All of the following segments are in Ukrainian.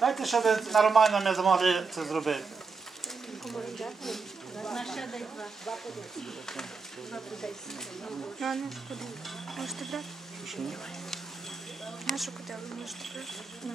Дайте, щоб нормально ми змогли це зробити. Ну, не куди? Можете брати? Нашу ви можете брати? Ну.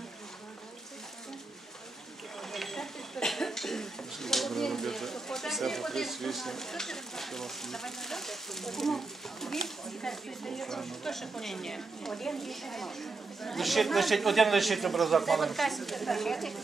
Лишіть, лишіть, один лишіть образок маленький.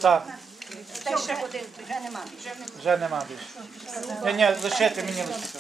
Так, Та ще один, вже нема. вже нема більше. Ні, ні, лишити мені лишити.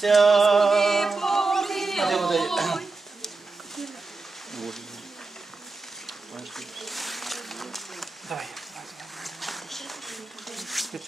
Це... Де буде?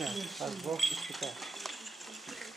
Спите, раз, двох і спите.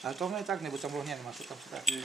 А то воно і так не буде, там вогня нема, що там спите.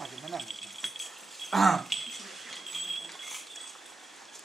А, ти мене не знаєш.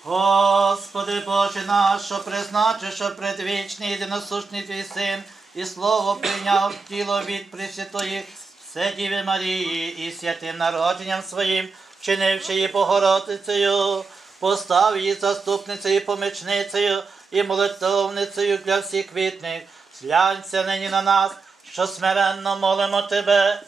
Господи Боже наш, що призначив, що предвічний єдиносушний твій син, і слово прийняв тіло від Пресвятої Вседіви Марії і святим народженням своїм, вчинивши її Богородицею, постав її заступницею, помічницею і молитовницею для всіх вітних. Зглянься нині на нас, що смиренно молимо Тебе,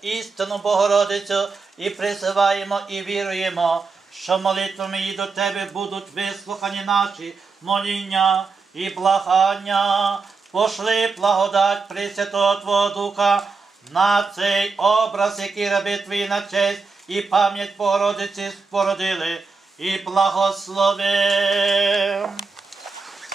істину Богородицю, і призиваємо і віруємо, що молитвами і до Тебе будуть вислухані наші моління і благання. Пошли благодать Пресвятого Твого Духа на цей образ, який раби Твої на честь і пам'ять Богородиці спородили, і благослови,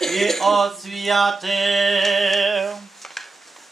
і освяти.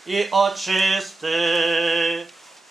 І очисти,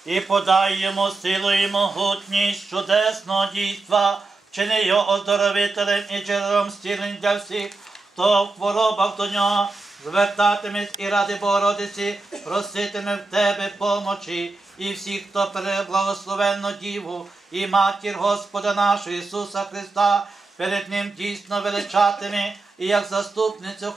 і подай силу і могутність чудесного дійства, чини його оздоровителем і джерелом стілень для всіх, хто в хворобах до нього звертатиме і ради Богородиці, проситиме в тебе помочі, і всіх, хто переблагословенну Діву і матір Господа нашого Ісуса Христа, перед Ним дійсно величатиме, і як заступницю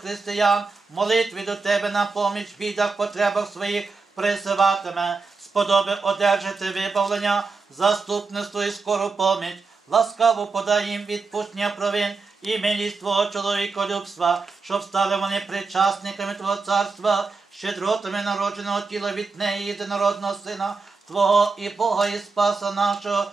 християн в молитві до тебе на поміч бідах, потребах своїх призиватиме, сподоби одержати вибавлення, заступництво і скору поміч, ласкаво подай їм відпущення провин і милість Твого чоловіколюбства, щоб стали вони причасниками Твого царства, щедротами народженого тіла від неї єдинородного Сина Твого і Бога і Спаса нашого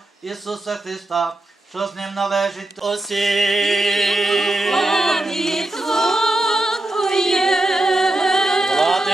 Ісуса Христа, що з ним належить. Усім.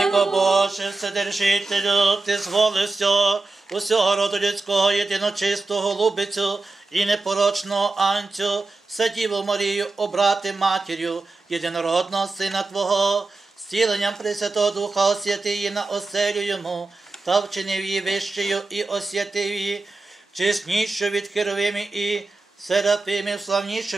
Владико Боже, Вседержителю, ти зволив всього, усього роду людського, єдиночистого голубицю і непорочного анцю, Садіву Марію, обрати матір'ю, єдинородного Сина Твого, зціленням Пресвятого Духа освяти її на оселю йому, та вчинив її вищою і освятив її, чеснішою від херовимів і Серафимів, славнішу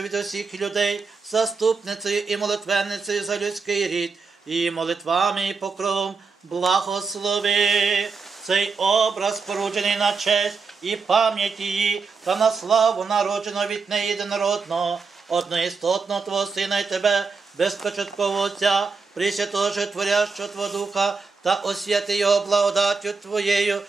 від усіх людей, заступницею і молитвенницею за людський рід, і молитвами і покровом благослови. Цей образ споруджений на честь і пам'ять її, та на славу народженого від неї єдинородного, одноістотного Твого Сина і Тебе, безпочаткового Отця, Пресвятого Творящого Твого Духа, та освяти його благодаттю Твоєю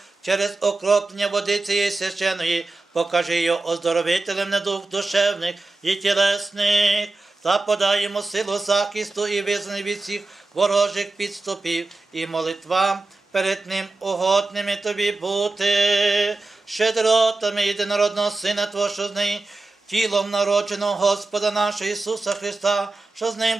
через окроплення води цієї священої, покажи його оздоровителем недух душевних і тілесних, та подай йому силу захисту і визнання від всіх ворожих підступів і молитвам перед ним угодними тобі бути, щедротами єдинородного Сина Твого, що з неї тілом народженого Господа нашого Ісуса Христа, що з ним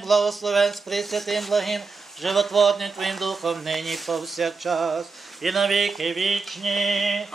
благословен з присвятим благим, животворним Твоїм Духом, нині повсякчас і на віки вічні.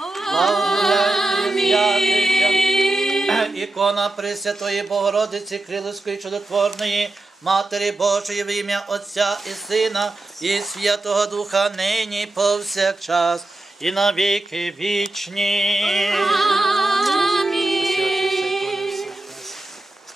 Амінь. Ікона Пресвятої Богородиці Крилівської чудотворної, Матері Божої в ім'я Отця і Сина, і Святого Духа нині повсякчас і на віки вічні.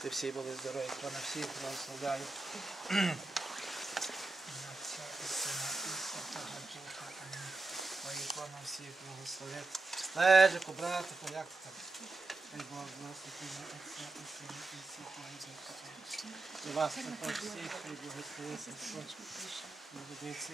Ти всі були здорові, хто на всіх благословляю. Амінь. Лежику, братику, як ти там? Хай Бог благословить на Отця і Сина і Святого Духа. І вас також всіх, хай благословить Господь. Молодиці.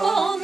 Помилуй.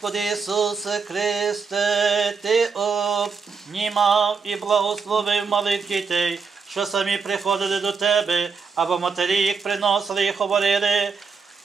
Господи Ісусе Христе, Ти обнімав і благословив малих дітей, що самі приходили до Тебе, або матері їх приносили і говорили.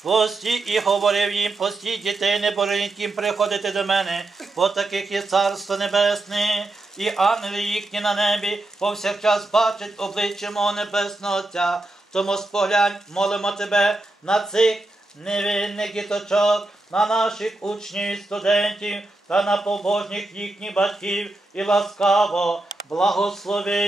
Пості і говорив їм, пості дітей не боріть їм приходити до мене, бо таких є царство небесне, і ангели їхні на небі повсякчас бачать обличчя мого небесного Отця. Тому споглянь, молимо тебе на цих невинних діточок, на наших учнів і студентів та на побожних їхніх батьків і ласкаво благослови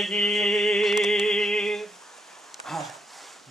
їх.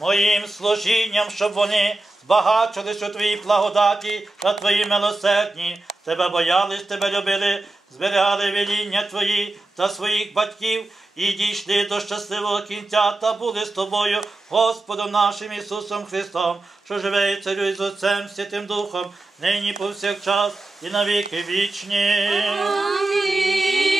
Моїм служінням, щоб вони збагачились у твоїй благодаті та твої милосердні, тебе боялись, тебе любили, зберігали веління твої та своїх батьків і дійшли до щасливого кінця та були з тобою, Господом нашим Ісусом Христом, що живе і царює з Отцем Святим Духом, нині повсякчас і навіки вічні.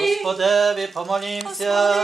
Господеві, помолімся.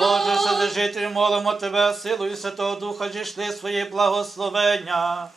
Боже, Вседержитель, молимо Тебе, силою Святого Духа зійшли свої благословення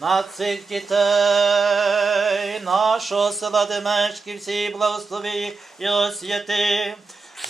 на цих дітей нашого села Демешків, всі благослови і освяти,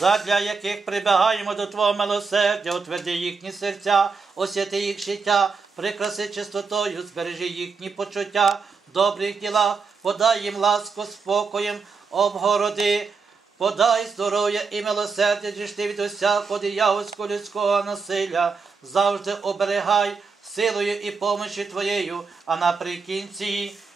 задля яких прибігаємо до Твого милосердя, утверди їхні серця, освяти їх життя, прикраси чистотою, збережи їхні почуття добрих ділах, подай їм ласку спокоєм, обгороди. Подай здоров'я і милосердя дійшли від усякого диявольського людського насилля, завжди оберегай силою і помощі Твоєю, а наприкінці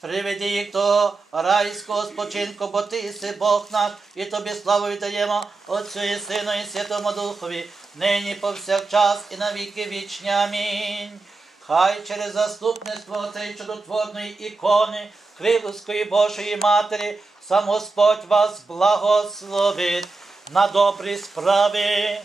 приведи їх до райського спочинку, бо Ти єси Бог наш, і Тобі славу віддаємо Отцю і Сину і Святому Духові, нині повсякчас і на віки вічні. Амінь. Хай через заступництво цієї чудотворної ікони, Крилівської Божої Матері, сам Господь вас благословить на добрі справи,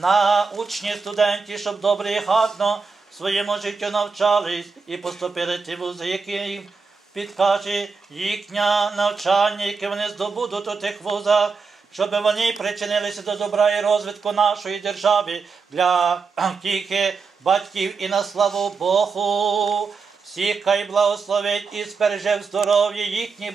на учні студенті, щоб добре і гарно своєму життю навчались і поступили ті вузи, які їм підкаже їхнє навчання, яке вони здобудуть у тих вузах, щоб вони причинилися до добра і розвитку нашої держави для втіхи батьків і на славу Богу. Всіх хай благословить і збереже в здоров'я їхніх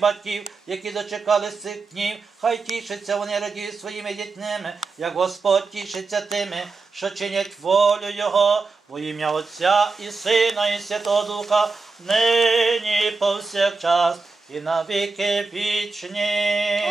батьків, які дочекались цих днів. Хай тішаться вони радіють своїми дітьми, як Господь тішиться тими, що чинять волю Його, во ім'я Отця і Сина, і Святого Духа, нині повсякчас і на віки вічні.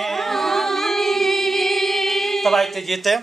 Вставайте, діти.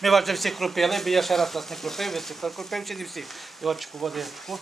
Ми вас вже всі крупили, бо я ще раз вас не крупив, ви всі крупив чи не всі. І очку води. О,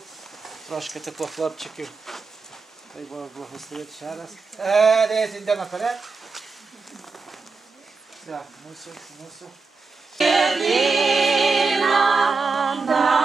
Трошки таких хлопчиків. Дай Бог благословить ще раз. Е, десь йде наперед. Так, мусю, мусю. Дай образ.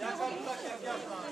Я знаю.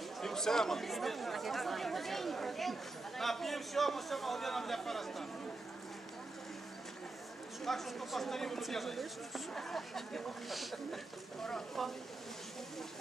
На пів сьому, сьома година для перестати. Так що то постарів не бігає.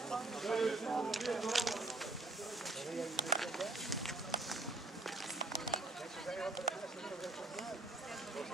Та Thank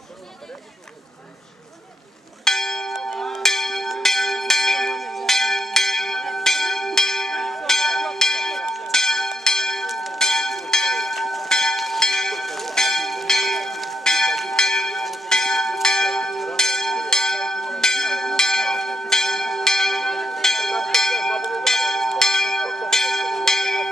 you.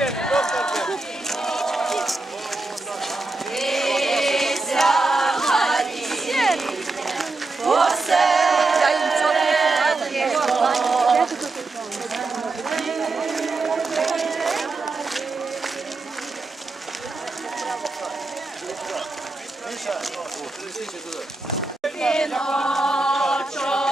Просто один, просто один.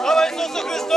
Слава Ісусу Христу!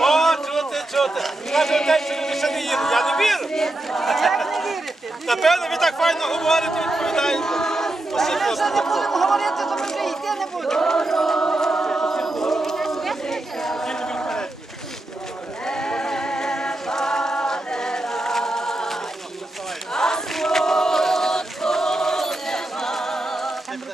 О, чути, чути. Каже те, що люди ще не їдуть. Я не вірю. Як не вірите? Напевно, ви так файно говорите, відповідаєте. Якщо не будемо говорити, то ми вже йти не будемо.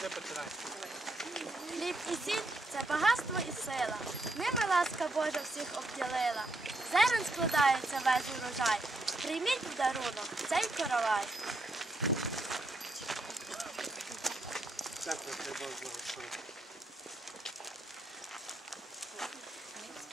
Так, де починаємо? Хліб і сіль це багатство і сила. Ними ласка Божа всіх обділила. Зерен складається весь урожай. Прийміть в дарунок цей коровай. Дякую, Бог благословить.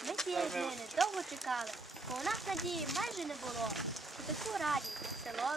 Ми цієї днини довго чекали, бо у нас надії майже не було. Таку радість село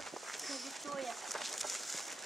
не відчує.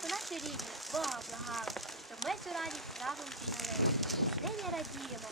То наші рідні Бога благали, щоб ми цю радість разом підняли. Нині радіємо.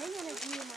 Нині радіємо.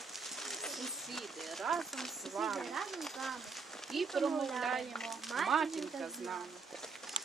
Сусіди, разом з вами разом з вами. і промовляємо, матінка з нами.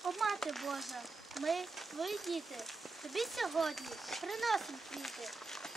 О, мати Божа, ми, твої діти, тобі сьогодні приносимо квіти.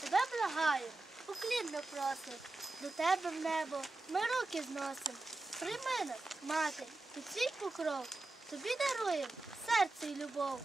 тебе благаю, уклінно просим, до тебе в небо ми руки зносим. Прийми нас, мати, під свій покров, тобі даруєм серце й любов.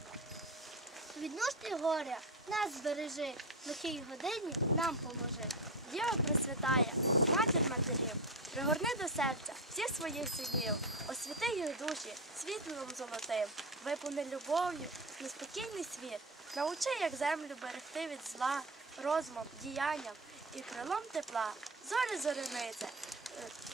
Від нужд і горя нас збережи, лихій годині нам поможи. Діва Пресвятая, матір матерів, пригорни до серця всіх своїх синів, освіти їх душі світлом золотим, виповни любов'ю неспокійний світ, научи, як землю берегти від зла, розумом, діянням і крилом тепла, зорі зорянице, е,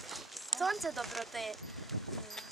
сонце доброти,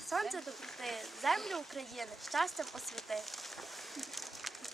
сонце доброти, землю України щастям освіти.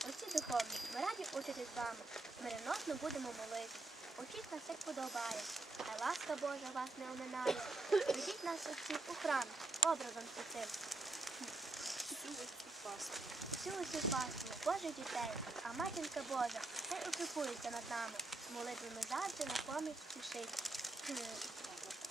Отці духовні, ми раді учитись з вами. Ми ревносно будемо молити. Учіть нас, як подобає, хай ласка Божа вас не оминає. Ведіть нас отці у храм, образом святим. Всю оцю паству Божих дітей, а матінка Божа, хай опікується над нами. Молитвами завжди на поміч спішить.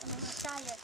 Е, Навчає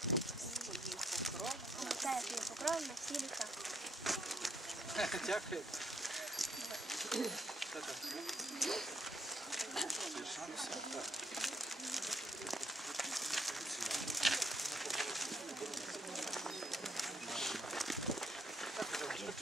навчає своїм на літа. Дякую.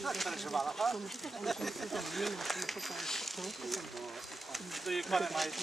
Так переживала, а? До ікони маєте.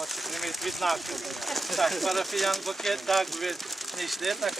От, прийміть відзнаку. Так, парафіян букет, так, ви не йшли, так.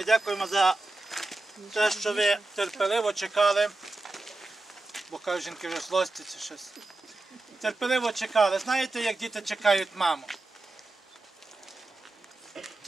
Ми дякуємо за те, що ви терпеливо чекали, бо кажуть, жінки вже злостяться щось. Терпеливо чекали. Знаєте, як діти чекають маму?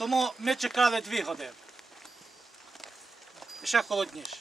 Тому ми чекали дві години. І ще холодніше,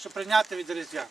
щоб прийняти від різдвян.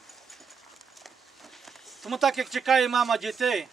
Тому так як чекає мама дітей,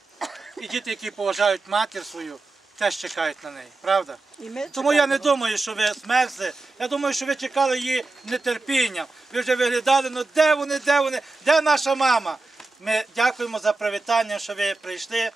і діти, які поважають матір свою, теж чекають на неї, правда? Тому я не думаю, що ви змерзли. Я думаю, що ви чекали її нетерпінням. Ви вже виглядали, ну де вони, де вони, де наша мама? Ми дякуємо за привітання, що ви прийшли.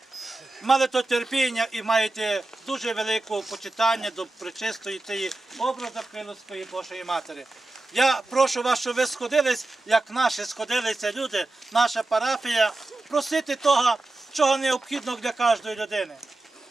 Мали то терпіння і маєте дуже велике почитання до причистої тієї образа Криловської Божої Матері. Я прошу вас, щоб ви сходились, як наші сходилися люди, наша парафія, просити того, чого необхідно для кожної людини.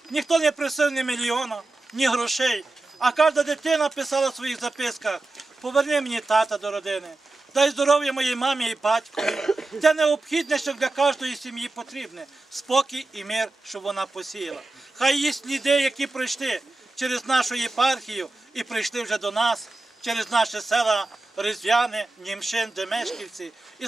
Ніхто не просив ні мільйона, ні грошей. А кожна дитина писала в своїх записках: поверни мені тата до родини, дай здоров'я моїй мамі і батькові. Те необхідне, що для кожної сім'ї потрібне спокій і мир, щоб вона посіяла. Хай є сліди, які пройшли через нашу єпархію і прийшли вже до нас, через наші села Різдвяни, Німшин, Демешківці. І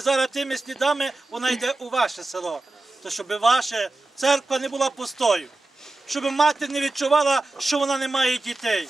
зараз тими слідами вона йде у ваше село. То щоб ваша церква не була пустою щоб мати не відчувала, що вона не має дітей.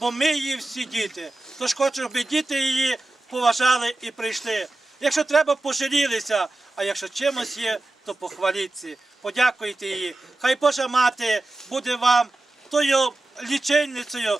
Бо ми її всі діти. Тож хочу, щоб діти її поважали і прийшли. Якщо треба, пожалілися, а якщо чимось є, то похваліться. Подякуйте їй. Хай Божа мати буде вам тою лічильницею,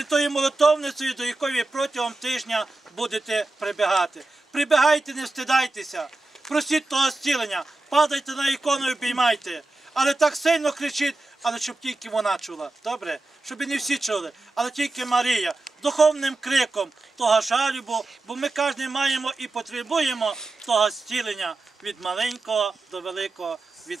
тою молитовницею, до якої протягом тижня будете прибігати. Прибігайте, не встидайтеся. Просіть того зцілення, падайте на ікону і обіймайте. Але так сильно кричіть, але щоб тільки вона чула. Добре? Щоб не всі чули, але тільки Марія. Духовним криком того жалю, бо ми кожен маємо і потребуємо того зцілення від маленького до великого, від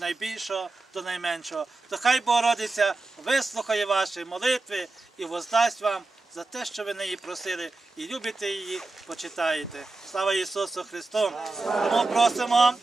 найбільшого до найменшого. То хай Богородиця вислухає ваші молитви і воздасть вам за те, що ви неї просили, і любите її, почитаєте. Слава Ісусу Христу! Тому просимо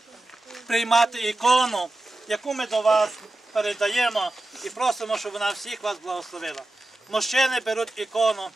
приймати ікону, яку ми до вас передаємо, і просимо, щоб вона всіх вас благословила. Мужчини беруть ікону.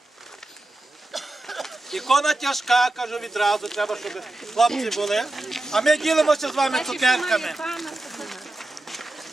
Ікона тяжка, кажу відразу, треба, щоб хлопці були. А ми ділимося з вами цукерками.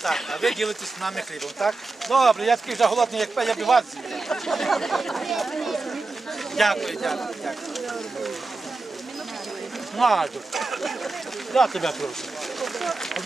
Так, а ви ділитесь з нами хлібом, так? Добре, я такий вже голодний, як пе, я б і вас з'їв. Дякую, дякую, дякую. Надю, я тебе прошу.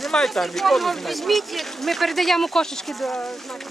Знімай там, знімай. Візьміть, ми передаємо кошечки до знаку.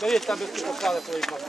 Беріть там, ви поклали твої ікони.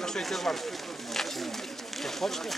Ну що, йти з вами? Хочете?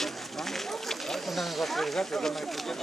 Вона не завтра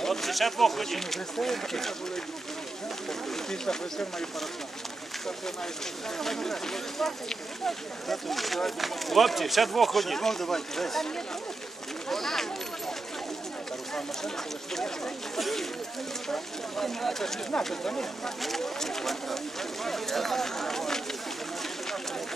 От ще двох ходів. Хлопці, ще двох ходіть.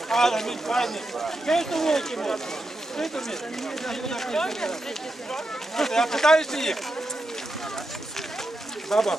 Але він файний. Кей то вовки може? Кей то місце? Я питаюся їх. Баба,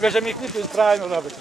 ви ж мій квіт, він правильно робить.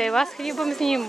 Бач. Щось я і вас хлібом зніму.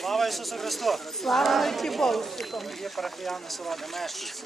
Слава Ісусу Христу! Слава Богу. Є парафіяни села Демешківці.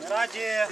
Ми раді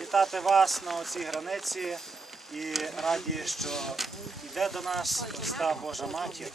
вітати вас на оцій границі і раді, що йде до нас Христа Божа Матір,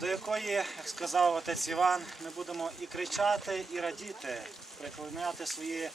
до якої, як сказав отець Іван, ми будемо і кричати, і радіти, приклоняти свої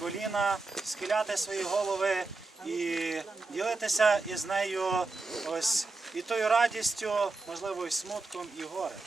коліна, схиляти свої голови і ділитися із нею ось і тою радістю, можливо, і смутком, і горем.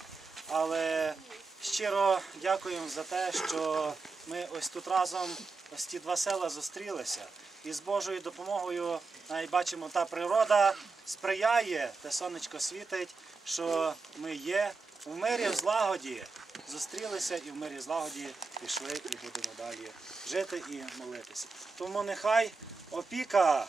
Але щиро дякуємо за те, що ми ось тут разом, ось ці два села зустрілися. І з Божою допомогою навіть бачимо, та природа сприяє, те сонечко світить, що ми є в мирі, в злагоді. Зустрілися і в мирі злагоді пішли і будемо далі жити і молитися. Тому нехай опіка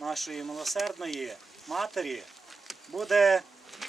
нашої милосердної матері буде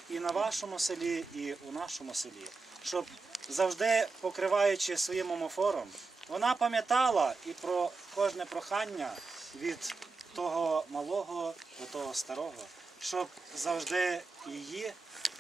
і на вашому селі, і у нашому селі, щоб завжди покриваючи своїм омофором, вона пам'ятала і про кожне прохання від того малого до того старого, щоб завжди її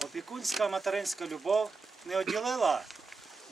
опікунська материнська любов не оділила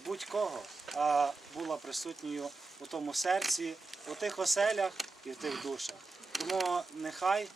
будь-кого, а була присутньою у тому серці, у тих оселях і в тих душах. Тому нехай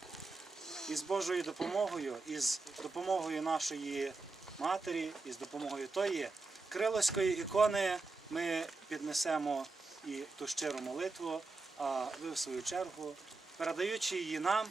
і з Божою допомогою, і з допомогою нашої матері, і з допомогою тої крилоської ікони ми піднесемо і ту щиру молитву, а ви в свою чергу, передаючи її нам,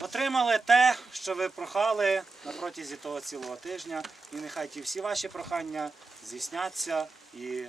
отримали те, що ви прохали на протязі того цілого тижня, і нехай ті всі ваші прохання здійсняться, і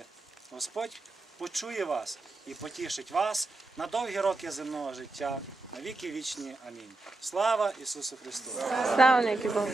Господь почує вас і потішить вас на довгі роки земного життя, на віки вічні. Амінь. Слава Ісусу Христу! Слава Богу.